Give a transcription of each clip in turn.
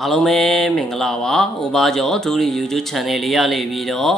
အားလုံးပဲမင်္ဂလာပါ။အိုဘာကျော်ဒူရီ YouTube channel လေးရနေပြီးတော့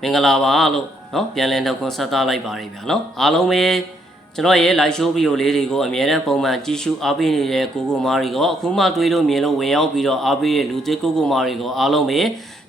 မင်္ဂလာပါလို့เนาะပြန်လည်နှုတ်ခွန်းဆက်သလိုက်ပါရဗျာเนาะအားလုံးပဲ ကျွန်တော်ရဲ့ live show video လေးတွေကိုအမြဲတမ်းပုံမှန်ကြည့်ရှုအားပေးနေတဲ့ကိုကိုမာရီကိုအခုမှတွေးလို့မြင်လို့ဝင်ရောက်ပြီးတော့အားပေးတဲ့လူသစ်ကိုကိုမာရီကိုအားလုံးပဲ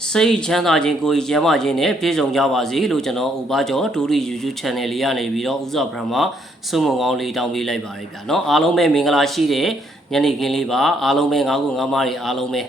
စိတ်ချမ်းသာခြင်းကိုယ်ကြီးကျမ်းမာခြင်းနဲ့ပြည့်စုံကြပါစေလို့ကျွန်တော်အိုဘာကျော်ဒူရီ YouTube channel လေးရနေပြီးတော့ဥစ္စာပရမစုံမုံကောင်းလေးတောင်းပေးလိုက်ပါရဗျာเนาะအားလုံးပဲမင်္ဂလာရှိတဲ့ညနေခင်းလေးပါအားလုံးပဲငါးခုငါးမားတွေအားလုံးပဲ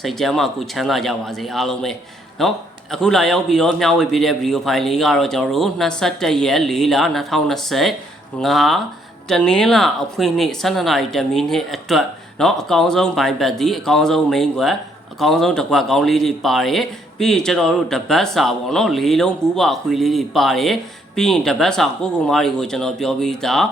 စိတ်ကြမ်းမှကိုချမ်းသာကြပါစေအားလုံးပဲเนาะ အခုလာရောက်ပြီးတော့မျှဝေပေးတဲ့ဗီဒီယိုဖိုင်လေးကတော့ကျွန်တော်တို့21ရက်4လ2025တနင်္လာအဖွင့်နေ့12နာရီတမီနှစ်အတွက်เนาะအကောင်းဆုံးဘိုင်ဘက်ဒီအကောင်းဆုံး main ကွက်အကောင်းဆုံးတစ်ကွက်ကောင်းလေးတွေပါတယ်ပြီးရင်ကျွန်တော်တို့တပတ်စာပေါ့နော်လေးလုံးပူးပါအခွေလေးတွေပါတယ်ပြီးရင်တပတ်စာကိုကုမားတွေကိုကျွန်တော်ပြောပြီးသား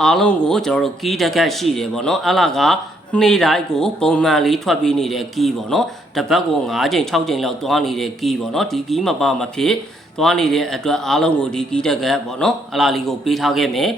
အားလုံးကိုကျွန်တော်တို့ကီးတကက်ရှိတယ်ပေါ့နော်အဲ့လာက နေ့တိုင်းကိုပုံမှန်လေးထွက်ပြီးနေတဲ့ကီးပေါ့နော် တစ်ပတ်ကို9ချိန်6ချိန်လောက်သွားနေတဲ့ကီးပေါ့နော်ဒီကီးမပါမဖြစ်သွားနေတဲ့အတွက်အားလုံးကိုဒီကီးတက်ကက်ပေါ့နော်အလားလေးကိုပေးထားခဲ့မယ်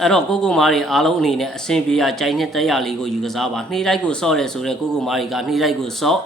အဲ့တော့ကိုကိုမားတွေအားလုံးအနေနဲ့အဆင်ပြေရကြိုင်နှစ်တက်ရလေးကိုယူကစားပါနေ့တိုင်းကိုစော့တယ်ဆိုတော့ကိုကိုမားတွေကနေ့တိုင်းကိုစော့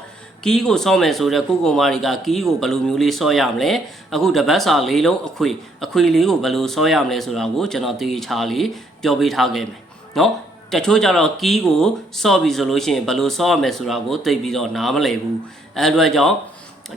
ကီးကိုစော့မယ်ဆိုတော့ကိုကိုမားတွေကကီးကိုဘယ်လိုမျိုးလေးစော့ရမလဲအခုတပတ်စာလေးလုံးအခွေအခွေလေးကိုဘယ်လိုစော့ရမလဲဆိုတာကိုကျွန်တော်တေချာလေးပြောပေးထားခဲ့မယ်နော် တချို့ကြတော့ကီးကိုစော့ပြီဆိုလို့ရှိရင်ဘယ်လိုစော့ရမယ်ဆိုတာကိုသိပြီးတော့နားမလည်ဘူးအဲအတွက်ကြောင့်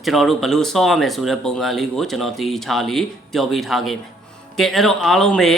ကျွန်တော်တို့ဘယ်လိုစော့ရမယ်ဆိုတဲ့ပုံစံလေးကိုကျွန်တော်တေချာလေးပြောပေးထားခဲ့မယ်ကဲအဲ့တော့အားလုံးပဲ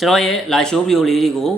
ကျွန်တော်ရဲ့ live show video လေးတွေကို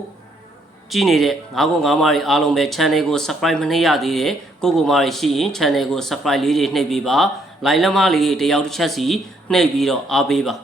ကြည့်နေတဲ့ငါးခုငါးမားတွေအားလုံးပဲ channel ကို subscribe မနှိပ်ရသေးတဲ့ကိုကိုမားတွေရှိရင် channel ကို subscribe လေးတွေနှိပ်ပေးပါ like လက်မလေးတွေတယောက်တစ်ချက်စီနှိပ်ပြီးတော့အားပေးပါ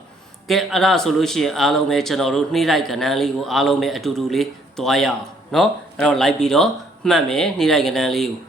ကဲအဲ့ဒါဆိုလို့ရှိရင်အားလုံးပဲကျွန်တော်တို့နှိမ့်လိုက်ကဏ္ဍလေးကိုအားလုံးပဲအတူတူလေး သွားရအောင်เนาะအဲ့တော့ like ပြီးတော့မှတ်မယ်နှိမ့်လိုက်ကဏ္ဍလေးကို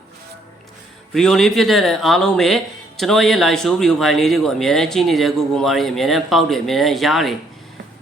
ဗီဒီယိုလေးဖြစ်တဲ့အားလုံးပဲကျွန်တော်ရဲ့ live show video file လေးတွေကိုအများနဲ့ကြည့်နေတဲ့ကိုကိုမာတွေအများနဲ့ပေါက်တယ်အများနဲ့ရားတယ်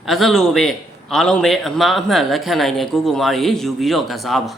အဲ့ဒါလိုပဲအားလုံးပဲအမှားအမှန်လက်ခံနိုင်တဲ့ကိုကိုမာတွေယူပြီးတော့ကစားပါ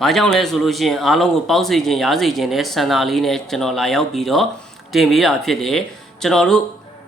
ဘာကြောင့်လဲဆိုလို့ရှိရင်အားလုံးကိုပေါက်စေခြင်းရားစေခြင်းနဲ့စန္ဒာလေးနဲ့ကျွန်တော်လာရောက်ပြီးတော့တင်ပေးတာဖြစ်တယ်ကျွန်တော်တို့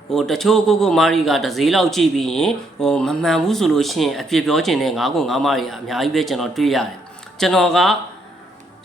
ဟိုတချို့ကိုကိုမာရီကတစည်းလောက်ကြည့်ပြီးရင်ဟိုမမှန်ဘူးဆိုလို့ရှိရင်အဖြစ်ပြောချင်တဲ့ငါးကိုငါးမာရီအများကြီးပဲကျွန်တော်တွေ့ရတယ်ကျွန်တော်က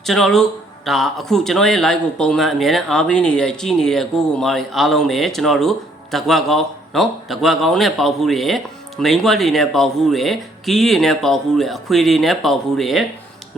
ကျွန်တော်တို့ဒါအခုကျွန်တော်ရဲ့ live ကိုပုံမှန်အများနဲ့အားပေးနေတဲ့ကြည်နေတဲ့ကိုကိုမာရီအားလုံးပဲကျွန်တော်တို့တကွက်ကောင်းနော်တကွက်ကောင်းနဲ့ပေါက်ဖူးရဲ့မိန်ကွက်တွေနဲ့ပေါက်ဖူးရဲ့ကီးတွေနဲ့ပေါက်ဖူးရဲ့အခွေတွေနဲ့ပေါက်ဖူးရဲ့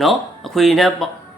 နော်အခွေတွေနဲ့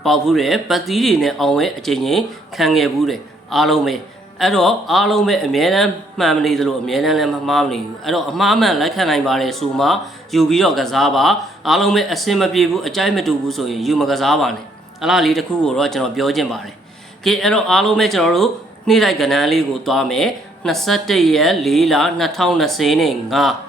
ပေါက်ဖူးရဲ့ပတ်သီးတွေနဲ့အောင်ဝဲအချိန်ချင်းခံခဲ့ဘူးတယ်အားလုံးပဲ အဲ့တော့အားလုံးပဲအမြဲတမ်းမှန်မနေသလိုအမြဲတမ်းလည်းမမှားမနေဘူးအဲ့တော့အမှားမှန်လက်ခံနိုင်ပါတယ်ဆိုမှယူပြီးတော့ကစားပါအားလုံးပဲအစင်မပြေဘူးအကြိုက်မတူဘူးဆိုရင်ယူမကစားပါနဲ့အလားလေးတစ်ခုကိုတော့ကျွန်တော်ပြောချင်ပါတယ်ကဲအဲ့တော့အားလုံးပဲကျွန်တော်တို့နေ့တိုက်ကဏ္ဍလေးကိုသွားမယ်21ရက်4လ2020နဲ့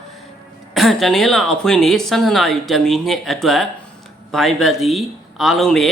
5တနင်္လာအဖွင့်နေ့12နာရီတမီနှစ်အတွက်ဘိုင်ဘတ်ဒီအားလုံးပဲ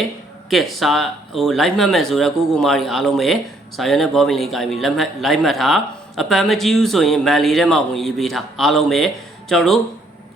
ကဲစာဟို live မှတ်မဲ့ဆိုတော့ကိုကိုမာရီအားလုံးပဲ စာရွက်နဲ့ဘောပင်လေးကိုင်ပြီးလက်မှတ် live မှတ်ထားအပန်မကြည့်ဘူးဆိုရင်မန်လေးထဲမှာဝင်ရေးပေးထားအားလုံးပဲကျွန်တော်တို့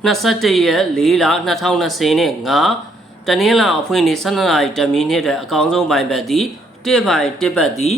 21ရက်4လ2020နဲ့5တနင်္လာအဖွင့်နေ့12နာရီတမီနှစ်အတွက်အကောင်းဆုံးဘိုင်ဘတ်ဒီ1ဘိုင်1ဘတ်ဒီ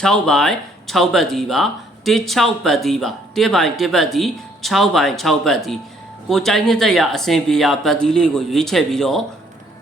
6ဘိုင်6ဘတ်ဒီပါ16ဘတ်ဒီပါ1ဘိုင်1ဘတ်ဒီ6ဘိုင်6ဘတ်ဒီကိုကြိုင်းနှစ်သက်ရအစင်ပြေရဘတ်ဒီလေးကိုရွေးချယ်ပြီးတော့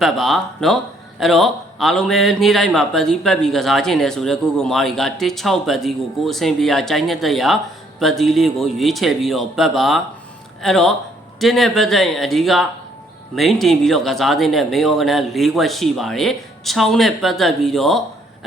ပတ်ပါเนาะအဲ့တော့ အားလုံးပဲနေ့တိုင်းမှာပတ်သီးပတ်ပြီးကစားခြင်းနဲ့ဆိုတဲ့ကိုကိုမာရီက16ပတ်သီးကိုကိုအဆင်ပြေရကြိုင်းနှစ်သက်ရပတ်သီးလေးကိုရွေးချယ်ပြီးတော့ပတ်ပါအဲ့တော့တင်းနဲ့ပတ်သက်ရင်အဓိက main တင်ပြီးတော့ကစားတဲ့ main organ ၄ခွက်ရှိပါတယ်6နဲ့ပတ်သက်ပြီးတော့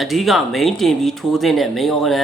အဓိက main တင်ပြီးထိုးတဲ့ main organ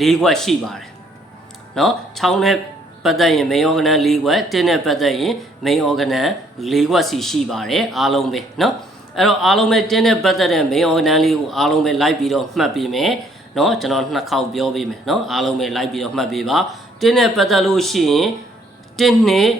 ၄ခွက်ရှိပါတယ်เนาะ6နဲ့ပတ်သက်ရင် main organ ၄ခွက်တင်းနဲ့ပတ်သက်ရင် main organ ၄ခွက်စီရှိပါတယ်အားလုံးပဲเนาะ အဲ့တော့အားလုံးပဲတင်းနဲ့ပတ်သက်တဲ့ main organ လေးကိုအားလုံးပဲလိုက်ပြီးတော့မှတ်ပေးမယ်เนาะကျွန်တော်နှစ်ခေါက်ပြောပေးမယ်เนาะအားလုံးပဲလိုက်ပြီးတော့မှတ်ပေးပါတင်းနဲ့ပတ်သက်လို့ရှိရင်တင်းနှစ်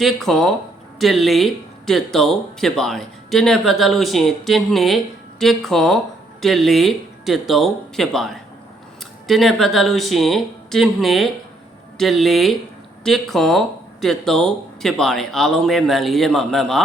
တစ်ခွန်တစ်လေးတစ်သုံးဖြစ်ပါတယ်တင်းနဲ့ပတ်သက်လို့ရှိရင်တင်းနှစ်တစ်ခွန်တစ်လေးတစ်သုံးဖြစ်ပါတယ်တင်းနဲ့ပတ်သက်လို့ရှိရင်တင်းနှစ်တစ်လေးတစ်ခွန်တစ်သုံးဖြစ်ပါတယ်အားလုံးပဲမန်လေးထဲမှာမှန်ပါ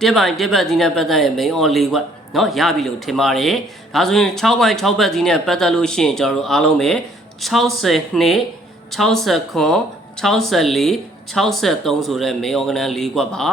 တစ်ပိုင်တစ်ပတ်စီနဲ့ပတ်သက်ရင် main on ၄ခွက်နော်ရပြီလို့ထင်ပါတယ်ဒါဆိုရင်6ပိုင်6ပတ်စီနဲ့ပတ်သက်လို့ရှိရင်ကျွန်တော်တို့အားလုံးပဲ60နှစ်69 64 63ဆိုတဲ့ main organ ၄ခွက်ပါ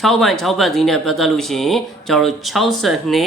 6ပိုင်6ပတ်စီနဲ့ပတ်သက်လို့ရှိရင်ကျွန်တော်တို့62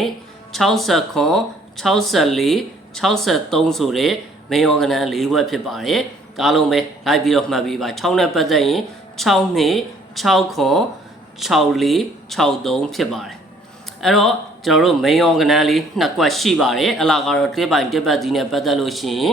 69 64 63ဆိုတဲ့မေယောကနန်၄ဘွက်ဖြစ်ပါတယ်။ဒါလုံးပဲလိုက်ပြီးတော့မှတ်ပြီးပါ6နဲ့ပတ်သက်ရင်6နှစ်6ခွန် 64 63ဖြစ်ပါတယ်အဲ့တော့ကျွန်တော်တို့ main organ လေးနှစ်ကွက်ရှိပါတယ်အလားကတော့တစ်ပိုင်တစ်ပတ်သီးနဲ့ပတ်သက်လို့ရှိရင်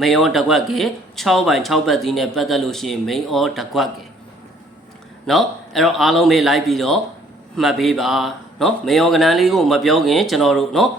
main or တစ်ကွက်က6ပိုင်6ပတ်သီးနဲ့ပတ်သက်လို့ရှိရင် main or တစ်ကွက်ကเนาะအဲ့တော့အားလုံးပဲလိုက်ပြီးတော့မှတ်ပေးပါเนาะ main organ လေးကိုမပြောခင်ကျွန်တော်တို့เนาะ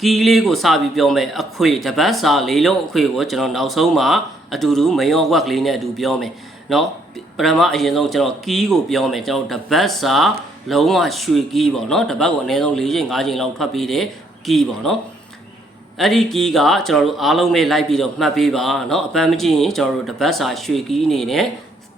ကီးလေးကိုစပြီးပြောမယ်အခွေတပတ်စာလေးလုံးအခွေကိုကျွန်တော်နောက်ဆုံးမှာအတူတူ main or work လေးနဲ့အတူပြောမယ်เนาะ ပထမအရင်ဆုံးကျွန်တော်ကီးကိုပြောမယ်ကျွန်တော်တပတ်စာလုံးဝရွှေကီးပေါ့เนาะတပတ်ကိုအနည်းဆုံး၄ချိန်၅ချိန်လောက်ထွက်ပြီးတဲ့ကီးပေါ့เนาะ အဲ့ဒီကီးကကျွန်တော်တို့အားလုံးပဲလိုက်ပြီးတော့မှတ်ပေးပါเนาะအပန်းမကြည့်ရင်ကျွန်တော်တို့တပတ်စာရွှေကီးအနေနဲ့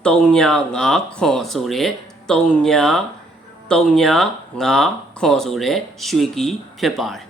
3ည5ခွန်ဆိုတဲ့3ည3ည5ခွန်ဆိုတဲ့ရွှေကီးဖြစ်ပါတယ်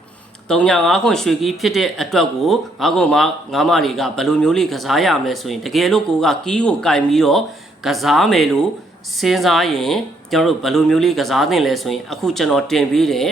3ည5ခွန်ရွှေကီးဖြစ်တဲ့အတွက်ကိုငါးခွန်မငါးမတွေကဘယ်လိုမျိုးလေးကစားရမလဲဆိုရင်တကယ်လို့ကိုကကီးကိုကင်ပြီးတော့ ကစားမယ်လို့စဉ်းစားရင်ကျွန်တော်တို့ဘယ်လိုမျိုးလေးကစားသင့်လဲဆိုရင်အခုကျွန်တော်တင်ပေးတဲ့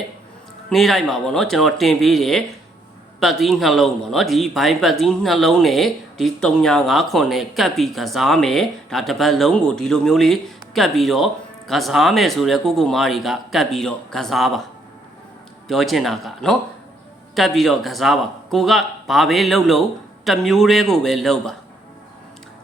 နေ့တိုင်းမှာပေါ့နော်ကျွန်တော်တင်ပေးတဲ့ပတ်သီးနှလုံးပေါ့နော်ဒီဘိုင်းပတ်သီးနှလုံးနဲ့ဒီ305ခွန်နဲ့ကပ်ပြီးကစားမယ်ဒါတစ်ပတ်လုံးကိုဒီလိုမျိုးလေးကပ်ပြီးတော့ကစားမယ်ဆိုတဲ့ကိုကိုမားတွေကကပ်ပြီးတော့ကစားပါပြောချင်တာကနော်ကပ်ပြီးတော့ကစားပါကိုကဘာပဲလှုပ်လှုပ်တစ်မျိုးတည်းကိုပဲလှုပ်ပါ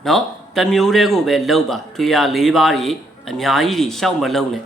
နော် တစ်မျိုးတည်းကိုပဲလှုပ်ပါထွေရ၄ပါးတွေအများကြီးတွေရှောက်မလုံးနဲ့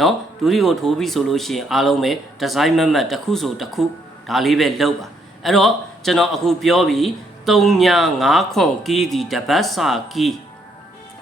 နော်ဒူရီကိုထိုးပြီးဆိုလို့ရှိရင်အားလုံးပဲဒီဇိုင်းမတ်မတ်တစ်ခုဆိုတစ်ခုဒါလေးပဲလှုပ်ပါအဲ့တော့ကျွန်တော်အခုပြောပြီး3ည5ခွန်ကီးဒီတပတ်စာကီး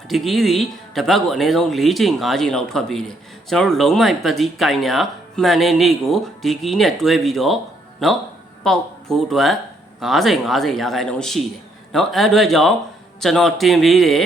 ဒီကီးဒီတပတ်ကိုအနည်းဆုံး4ချိန်5ချိန်လောက်ထွက်ပေးတယ်ကျွန်တော်တို့လုံးမိုင်ပတ်တိကင်ညာမှန်တဲ့နေ့ကိုဒီကီးနဲ့တွဲပြီးတော့เนาะပေါက်ဖို့အတွက်50 50ရာခိုင်နှုန်းရှိတယ်เนาะအဲ့အတွက်ကြောင့် ကျွန်တော်တင်ပေးတယ်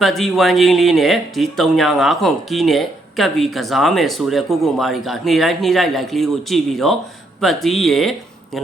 ပတ်တိဝမ်းချင်းလေးနဲ့ဒီ3ည5ခွန်ကီးနဲ့ကပ်ပြီးကစားမယ်ဆိုတဲ့ကိုကိုမာရီကနှေတိုင်းနှေတိုင်းလိုက်ကလေးကိုကြည့်ပြီးတော့ပတ်တိရဲ့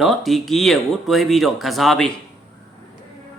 နော်ဒီကီးရဲ့ကိုတွဲပြီးတော့ကစားပေး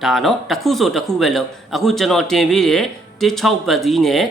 ဒါနော်တစ်ခုဆိုတစ်ခုပဲလို့အခုကျွန်တော်တင်ပေးတဲ့16ပတ်သီးနဲ့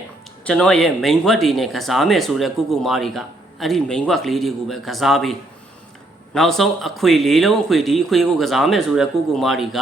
ကျွန်တော်ရဲ့ main ခွက်တွေနဲ့ကစားမယ်ဆိုတဲ့ကိုကိုမားတွေကအဲ့ဒီ main ခွက်ကလေးတွေကိုပဲကစားပေးနောက်ဆုံးအခွေလေးလုံးအခွေဒီအခွေကိုကစားမယ်ဆိုတဲ့ကိုကိုမားတွေက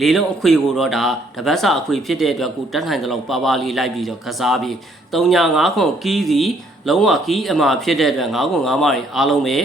လေးလုံးအခွေကိုတော့ဒါတပတ်စာအခွေဖြစ်တဲ့အတွက်ကိုတက်နိုင်တဲ့လောက်ပါပါလေးလိုက်ပြီးတော့ကစားပြီး3ည5ခွန်ကီးစီလုံးဝကီးအမှာဖြစ်တဲ့အတွက်9ခွန်9မားတွေအားလုံးပဲ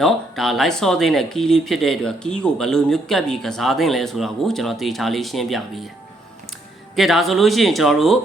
နော်ဒါလိုက်ဆော့တဲ့နဲ့ကီးလေးဖြစ်တဲ့အတွက်ကီးကိုဘယ်လိုမျိုးကပ်ပြီးကစားသင့်လဲဆိုတာကိုကျွန်တော်တေချာလေးရှင်းပြပေးတယ်။ကဲဒါဆိုလို့ရှိရင်ကျွန်တော်တို့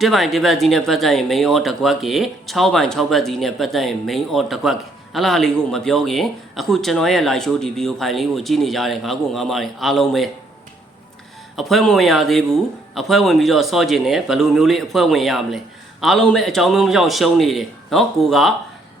တစ်ပိုင်တစ်ပတ်ဒီနဲ့ပတ်သက်ရင် main or တစ်ကွက်က6ပိုင်6ပတ်ဒီနဲ့ပတ်သက်ရင် main or တစ်ကွက်အလားလေးကိုမပြောခင်အခုကျွန်တော်ရဲ့ live show ဒီ video file လေးကိုကြည့်နေကြတဲ့ငါးခုငါးမတွေအားလုံးပဲ အဖွဲဝင်ရသေးဘူးအဖွဲဝင်ပြီးတော့စော့ကျင်တယ်ဘယ်လိုမျိုးလေးအဖွဲဝင်ရမလဲအားလုံးပဲအကြောင်းမျိုးကြောင့်ရှုံးနေတယ်เนาะကိုက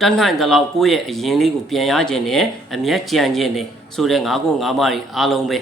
တတ်နိုင်တဲ့လောက်ကိုယ့်ရဲ့အရင်လေးကိုပြန်ရခြင်းနဲ့အမျက်ကြံခြင်းနဲ့ဆိုတဲ့ငါးခုငါးမတွေအားလုံးပဲ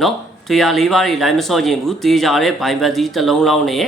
เนาะထွေရလေးပါးတွေလိုင်းမစော့ခြင်းဘူးတေးကြတဲ့ဘိုင်ဘတ်ဒီတစ်လုံးလောင်းနဲ့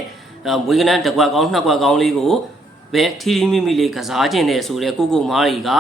မွေးကနန်းတစ်ကွက်ကောင်းနှစ်ကွက်ကောင်းလေးကိုပဲထီထီမိမိလေးကစားခြင်းနဲ့ဆိုတဲ့ကိုကိုမားတွေက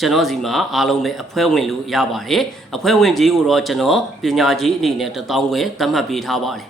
ကျွန်တော်စီမှာအားလုံးပဲအဖွဲ့ဝင်လို့ရပါတယ်အဖွဲ့ဝင်ကြီးကိုတော့ကျွန်တော်ပညာကြီးအနေနဲ့တပေါင်းွယ်သတ်မှတ်ပေးထားပါတယ်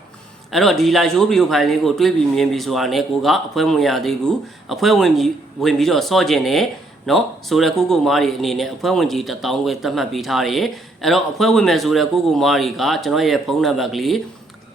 အဲ့တော့ဒီ live show video file လေးကိုတွေးပြီးမြင်ပြီးဆိုတာနဲ့ကိုကအဖွဲ့ဝင်ရသေးဘူးအဖွဲ့ဝင်ကြီးဝင်ပြီးတော့ဆော့ကျင်တယ်နော်ဆိုတဲ့ကုကုမားတွေအနေနဲ့အဖွဲ့ဝင်ကြီးတပေါင်းွယ်သတ်မှတ်ပေးထားတယ်အဲ့တော့အဖွဲ့ဝင်မယ်ဆိုတဲ့ကုကုမားတွေကကျွန်တော်ရဲ့ဖုန်းနံပါတ်ကလေး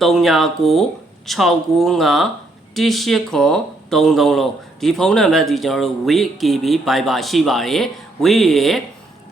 399695 189 သုံးသုံးလုံးဒီဖုန်းနံပါတ်ဒီကျွန်တော်တို့ wave kb viber ရှိပါတယ် wave ရဲ့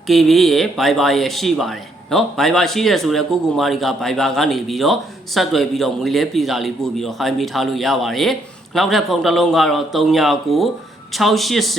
kb ရဲ့ viber ရဲ့ရှိပါတယ်နော် Viber ရှိတယ်ဆိုတော့ကိုကိုမာရီက Viber ကနေပြီးတော့ဆက်သွယ်ပြီးတော့ငွေလဲပြည်စာလေးပို့ပြီးတော့ဟိုင်းပေးထားလို့ရပါတယ်နောက်ထပ်ဖုန်းတစ်လုံးကတော့3996 680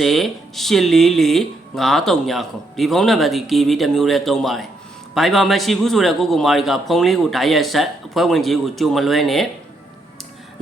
844 939ဒီဖုန်းနံပါတ်ဒီ KB တမျိုးတည်းသုံးပါတယ် Viber မရှိဘူးဆိုတော့ကိုကိုမာရီကဖုန်းလေးကိုဓာတ်ရိုက်ဆက်အဖွဲ့ဝင်ကြီးကိုကြိုမလွဲနဲ့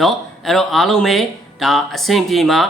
နော်အဲ့တော့အားလုံးပဲ ဒါအဆင်ပြေမှာ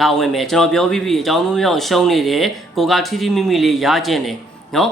လာဝင်မယ်ကျွန်တော်ပြောပြီးပြီအကြောင်းမျိုးကြောင့်ရှုံးနေတယ်ကိုကထီထီမိမိလေးရားကျင်တယ်နော်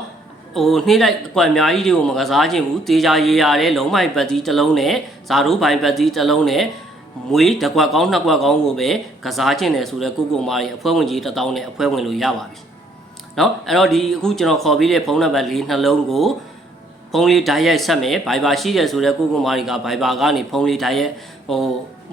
ဟိုနှိမ့်လိုက်အကွက်အများကြီးတွေကိုမကစားခြင်းဘူးတေချာရေရတဲ့လုံးမိုက်ပတ်သီးတစ်လုံးနဲ့ဇာရိုးပိုင်ပတ်သီးတစ်လုံးနဲ့မွေးတစ်ကွက်ကောင်းနှစ်ကွက်ကောင်းကိုပဲကစားခြင်းတယ်ဆိုတော့ကိုကိုမာရီအဖွဲ့ဝင်ကြီး1000နဲ့အဖွဲ့ဝင်လို့ရပါပြီနော်အဲ့တော့ဒီအခုကျွန်တော်ခေါ်ပြီးတဲ့ဖုန်းနံပါတ်လေးနှလုံးကို09 ဖုန်းလေးဓာတ်ရိုက်ဆက်မယ်ဘိုင်ဘာရှိတယ်ဆိုတော့ကိုကိုမာရီကဘိုင်ဘာကနေဖုန်းလေးဓာတ်ရိုက်ဟို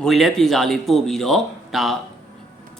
ငွေလဲပြေစာလေးပို့ပြီးတော့ဒါ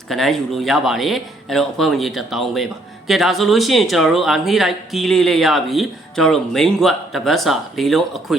ကနန်းယူလို့ရပါတယ်အဲ့တော့အဖွဲ့ဝင်ကြီးတစ်တောင်းပဲပါကဲဒါဆိုလို့ရှိရင်ကျွန်တော်တို့အာနှေးတိုက်ကီးလေးလေးရပြီကျွန်တော်တို့ main ကွက်တစ်ပတ်စာလေးလုံးအခွေ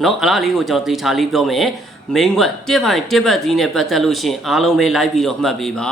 เนาะအလားလေးကိုကျွန်တော်တေချာလေးပြောမယ် main ကွက်တစ်ပိုင်းတစ်ပတ်ဒီနဲ့ပတ်သက်လို့ရှိရင်အားလုံးပဲလိုက်ပြီးတော့မှတ်ပေးပါ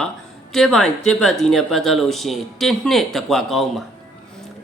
တစ်ပိုင်းတစ်ပတ်ဒီနဲ့ပတ်သက်လို့ရှိရင်တစ်နှစ်တစ်ကွက်ကောင်းပါ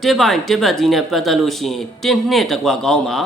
တစ်ပိုင်းတစ်ပတ်ဒီနဲ့ပတ်သက်လို့ရှိရင်တစ်နှစ်တစ်ကွက်ကောင်းပါ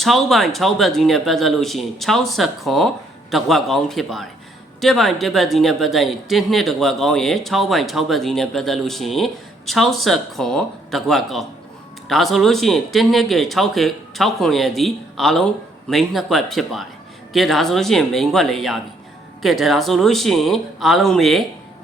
6ပိုင်း6ပတ်ဒီနဲ့ပတ်သက်လို့ရှိရင်60ခွန်တစ်ကွက်ကောင်းဖြစ်ပါတယ်တစ်ပိုင်းတစ်ပတ်ဒီနဲ့ပတ်သက်ရင်တစ်နှစ်တစ်ကွက်ကောင်းရဲ့6ပိုင်း6ပတ်ဒီနဲ့ပတ်သက်လို့ရှိရင်60ခွန်တစ်ကွက်ကောင်းဒါဆိုလို့ရှိရင်တစ်နှစ်က6ခေ6ခွန်ရဲ့ဒီအားလုံး main နှစ်ကွက်ဖြစ်ပါတယ်ကဲဒါဆိုလို့ရှိရင် main ကွက်လည်းရပြီကဲဒါဆိုလို့ရှိရင်အားလုံးပဲ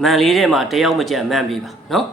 မန်လေးထဲမှာတယောက်မကြံမှန်ပြီပါเนาะ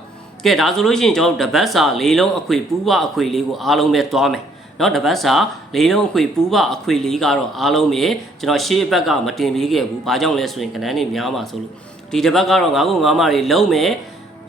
ကဲဒါဆိုလို့ရှိရင်ကျွန်တော်တို့တပတ်စာလေးလုံးအခွေပူးပအခွေလေးကိုအားလုံးပဲသွားမယ်เนาะတပတ်စာလေးလုံးအခွေပူးပအခွေလေးကတော့အားလုံးပဲကျွန်တော်ရှေ့ဘက်ကမတင်ပေးခဲ့ဘူးဘာကြောင့်လဲဆိုရင်ကဏ္ဍနေများမှာဆိုလို့ဒီတပတ်ကတော့ငါးခုငါးမတွေလုံးမယ်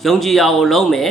ယုံကြည်ရကိုလုံးမယ်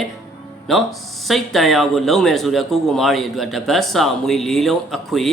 နော်စိတ်တန်ရာကိုလုံးမယ်ဆိုတဲ့ကိုကိုမားတွေအတွက်တပတ်စာမွေလေးလုံးအခွေ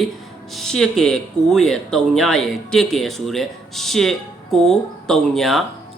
ရှစ်ကဲ9ရယ်3ညရယ်1ကဲဆိုတဲ့ရှစ်9 3ည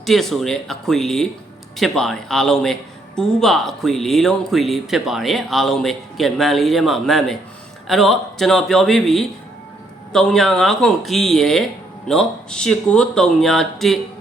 1ဆိုတဲ့အခွေလေးဖြစ်ပါတယ်အားလုံးပဲ ပူးပါအခွေလေးလုံးအခွေလေးဖြစ်ပါတယ်အားလုံးပဲကဲမန်လေးထဲမှာမှတ်မယ်အဲ့တော့ကျွန်တော်ပြောပြီးပြီ3ည5ခွန်ကီးရယ်နော်8 9 3ည1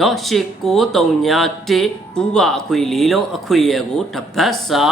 နော်ရှစ်ကိုတုံညာ1ပူးပါအခွေလေးလုံးအခွေရယ်ကိုတပတ်စာ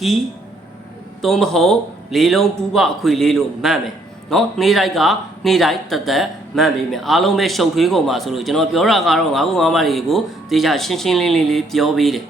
ကီးသုံးမဟုတ်လေးလုံးပူးပါအခွေလေးလို့မှတ်မယ်နော်နေ့တိုက်ကနေ့တိုင်းတသက်မှတ်ပေးမယ်အားလုံးပဲရှုပ်ထွေးကုန်ပါဆိုလို့ကျွန်တော်ပြောတာကတော့ငါးခုငါးမတွေကိုတေချာရှင်းရှင်းလင်းလင်းလေးပြောပေးတယ်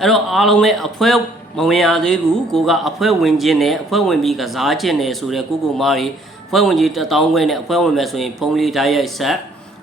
အဲ့တော့အားလုံးပဲအဖွဲမဝင်ရသေးဘူးကိုကအဖွဲဝင်ခြင်းနဲ့အဖွဲဝင်ပြီးကစားခြင်းနဲ့ဆိုတဲ့ကိုကိုမားတွေအဖွဲဝင်ကြီးတထောင်ခွဲနဲ့အဖွဲဝင်မယ်ဆိုရင်ဖုန်းလေးဓာတ်ရိုက်ဆက်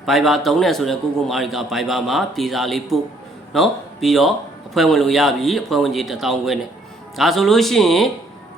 Viber သုံးနဲ့ဆိုတဲ့ကိုကိုမားတွေက Viber မှာပြည်စာလေးပို့နော်ပြီးတော့အဖွဲဝင်လို့ရပြီအဖွဲဝင်ကြီးတထောင်ခွဲနဲ့ဒါဆိုလို့ရှိရင်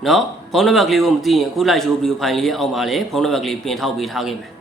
နော်ဖုန်းနံပါတ်ကလေးကိုမသိရင်အခုလိုက်ရှိုးဗီဒီယိုဖိုင်လေးရဲ့အောက်မှာလည်းဖုန်းနံပါတ်ကလေးပင်ထောက်ပေးထားခဲ့မယ်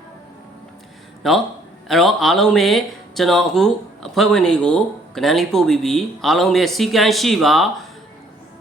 နော်အဲ့တော့အားလုံးပဲကျွန်တော်အခုအဖွဲ့ဝင်တွေကို ကဏ္ဍလေးပို့ပြီးပြီအားလုံးပဲစီကန်းရှိပါ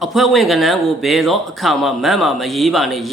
အဖွဲ့ဝင်ကဏ္ဍကိုဘယ်တော့အခါမှမမ်းမှာမရေးပါနဲ့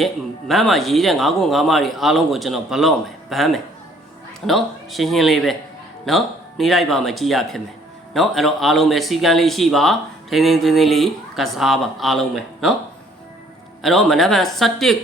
မမ်းမှာရေးတဲ့9ခု9မတွေအားလုံးကိုကျွန်တော်ဘလော့မယ်ဗန်းမယ်နော်ရှင်းရှင်းလေးပဲနော်နေလိုက်ပါမကြည့်ရဖြစ်မယ်နော်အဲ့တော့အားလုံးပဲစီကံလေးရှိပါထိန်းထိန်းသိမ်းသိမ်းလေးကစားပါအားလုံးပဲနော်အဲ့တော့မနက်ဖြန်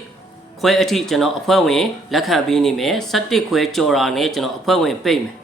7ခွဲအထိကျွန်တော်အဖွဲ့ဝင်လက်ခံပေးနေမယ်7ခွဲကြော်တာနဲ့ကျွန်တော်အဖွဲ့ဝင်ပိတ်မယ်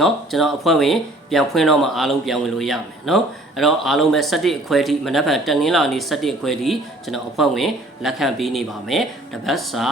နော်ကျွန်တော်အဖွဲ့ဝင် ပြန်ဖွင့်တော့မှအားလုံးပြန်ဝင်လို့ရမယ်နော်အဲ့တော့အားလုံးပဲ7အခွဲအထိမနက်ဖြန်တနင်္လာနေ့7အခွဲအထိကျွန်တော်အဖွဲ့ဝင်လက်ခံပေးနေပါမယ်တပတ်စာ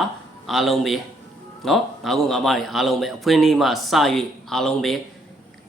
အားလုံးပဲနော်ငါးခုငါးမတွေအားလုံးပဲအဖွင့်နေ့မှစ၍အားလုံးပဲ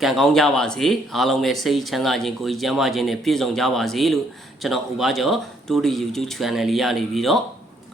ကံကောင်းကြပါစေအားလုံးပဲစိတ်ချမ်းသာခြင်းကိုယ်ကြီးကျန်းမာခြင်းနဲ့ပြည့်စုံကြပါစေလို့ကျွန်တော်ဥပါကျော်တူဒီ YouTube channel လေးရနေပြီးတော့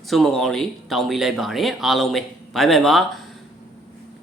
စုမကောင်းလေးတောင်းပေးလိုက်ပါတယ်အားလုံးပဲဘိုင်ဘိုင်မှာ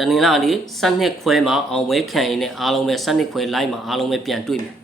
တနင်္လာနေ့12ခွဲမှာအောင်ပွဲခံရင်းနဲ့အားလုံးပဲ12ခွဲ live မှာအားလုံးပဲပြန်တွေ့မယ်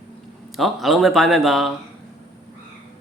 နော်အားလုံးပဲဘိုင်ဘိုင်ပါ